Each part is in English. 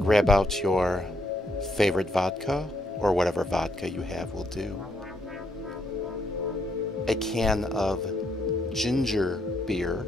Grab out your favorite vodka, or whatever vodka you have will do. A can of ginger beer,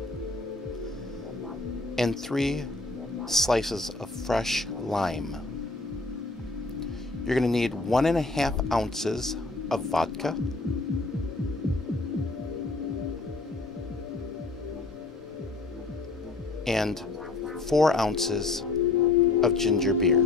and three slices of fresh lime. You're going to need one and a half ounces of vodka. And four ounces of ginger beer.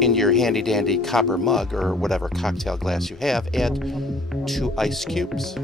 In your handy dandy copper mug or whatever cocktail glass you have, add two ice cubes,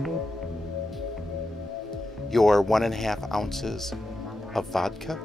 your one and a half ounces of vodka,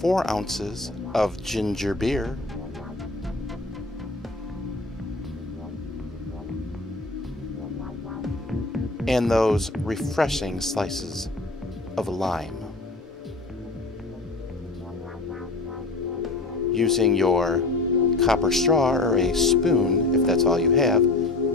four ounces of ginger beer, and those refreshing slices of lime. Using your copper straw or a spoon, if that's all you have,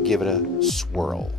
give it a swirl.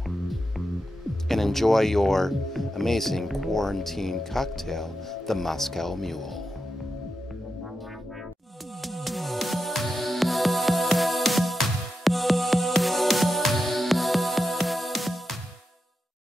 And enjoy your amazing quarantine cocktail, the Moscow Mule.